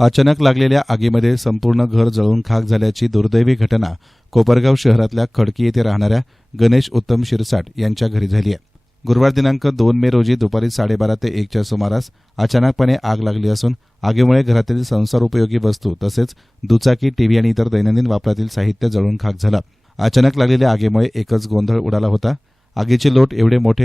अचानक लागलेल्या आगीमध्ये संपूर्ण घर जळून खाक झाल्याची दुर्दैवी घटना कोपरगाव शहरातल्या खडकी येथे राहणाऱ्या गणेश उत्तम शिरसाट यांच्या घरी झाली आहे. गुरुवार दिनांक दोन मे रोजी दुपारी साडेबारा ते एकच्या सुमारास अचानकपणे आग लागली असून आगीमुळे घरातील संसार उपयोगी वस्तू तसेच दुचाकी टीव्ही आणि इतर दैनंदिन वापरातील साहित्य जळून खाक झालं. अचानक लागलेल्या आगीमुळे एकच गोंधळ उडाला होता. आगीचे लोट एवढे मोठे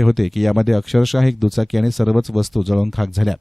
होते की यामध्ये अक्षरशः एक दुचाकी आणि सर्वच वस्तू जळून खाक झाल्या.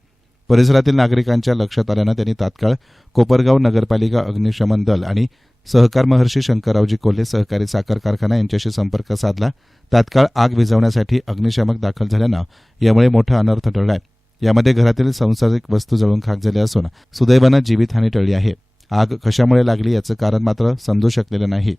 परिसरातील नागरिकांच्या लक्षात आल्यानं त्यांनी तात्काळ कोपरगाव नगरपालिका अग्निशमन दल आणि सहकार महर्षी शंकररावजी कोल्हे सहकारी साखर कारखाना यांच्याशी संपर्क साधला. तात्काळ आग विझवण्यासाठी अग्निशामक दाखल झाल्यानं यामुळे मोठा अनर्थ टळला यामध्ये घरातील संसारिक वस्तू जळून खाक झाल्या असून सुदैवानं जीवितहानी टळली आहे. आग कशामुळे लागली याचं कारण मात्र समजू शकलेलं नाही.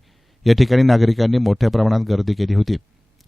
या ठिकाणी नागरिकांनी मोठ्या प्रमाणात गर्दी केली होती.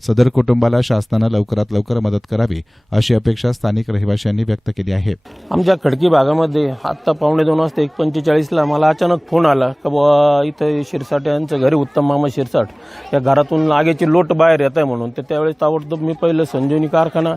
सदर कुटुंबाला शासनानं लवकरात लवकर मदत करावी अशी अपेक्षा स्थानिक रहिवाशांनी व्यक्त केली आहे. आमच्या खडकी भागामध्ये आत्ता पावणे दोन वाजता एक पंचेचाळीसला मला अचानक फोन आला का बुवा इथं शिरसाट यांचं घरी उत्तम मामा शिरसाट. या घरातून आगेची लोट बाहेर येत आहे म्हणून. तर त्यावेळेस ताबडतोब मी पहिलं संजीवनी कारखाना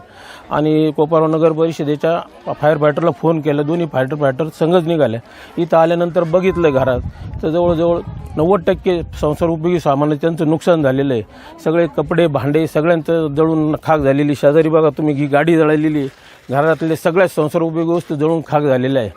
आणि कोपरगाव नगर परिषदेच्या फायर फायटरला फोन केला. दोन्ही फायटर फायटर संघच निघाल्या. इथं आल्यानंतर बघितलं घरात. तर जवळजवळ नव्वद टक्के संसार उपयोगी सामान त्यांचं नुकसान झालेलं आहे. सगळे कपडे भांडे सगळ्यांचं जळून खाक झालेली शेजारी बघा तुम्ही ही गाडी जळालेली घरातले सगळ्या संसार उपयोगी वस्तू जळून खाक झालेल्या आहे.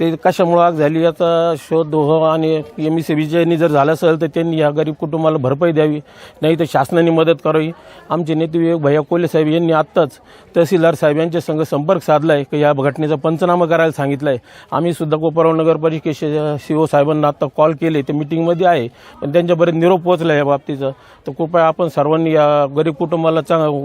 ते कशामुळे आग झाली याचा शोध हो आणि एम ई सी बीजेनी जर झालं असेल तर त्यांनी या गरीब कुटुंबाला भरपाई द्यावी. नाही तर शासनाने मदत करावी. आमचे नेते भैया कोले साहेब यांनी आत्ताच तहसीलदार साहेब यांच्या संघ संपर्क साधला आहे की या घटनेचा पंचनामा करायला सांगितलं आहे आम्ही सुद्धा कोपरगाव नगरपालिकेच्या परिषदेच्या सीओ साहेबांना आता कॉल केले. ते मिटिंगमध्ये आहे पण त्यांच्यापर्यंत निरोप पोहोचला या बाबतीचं. तर कृपया आपण सर्वांनी या गरीब कुटुंबाला चांग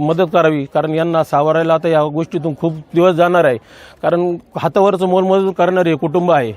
मदत करावी कारण यांना सावरायला आता या गोष्टीतून खूप दिवस जाणार आहे. कारण हातावरचं मोलमजूर करणारे कुटुंब आहे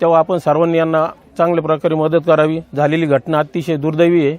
तेव्हा आपण सर्वांनी यांना चांगल्या प्रकारे मदत करावी. झालेली घटना अतिशय दुर्दैवी आहे.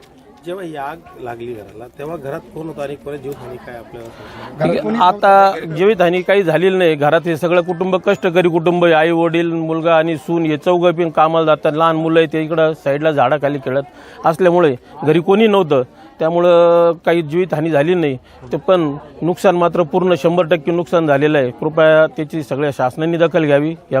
जेव्हा ही आग लागली घराला तेव्हा घरात कोण होता आणि कोणी काय आपल्याला. आता जीवितहानी काही झालेली नाही. घरात हे सगळं कुटुंब कष्टकरी कुटुंब आहे. आई वडील मुलगा आणि सून हे चौघं पण कामाला जातात. लहान मुलं आहे ते इकडं साईडला झाडाखाली खेळत असल्यामुळे घरी कोणी नव्हतं. त्यामुळं काही जीवितहानी झाली नाही. ते पण नुकसान मात्र पूर्ण शंभर टक्के नुकसान झालेलं आहे. कृपया त्याची सगळ्या शासनाने दखल घ्यावी या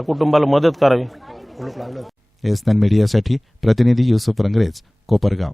कुटुंबाला मदत करावी. एस मीडियासाठी प्रतिनिधी युसुफ रंगरेज कोपरगाव.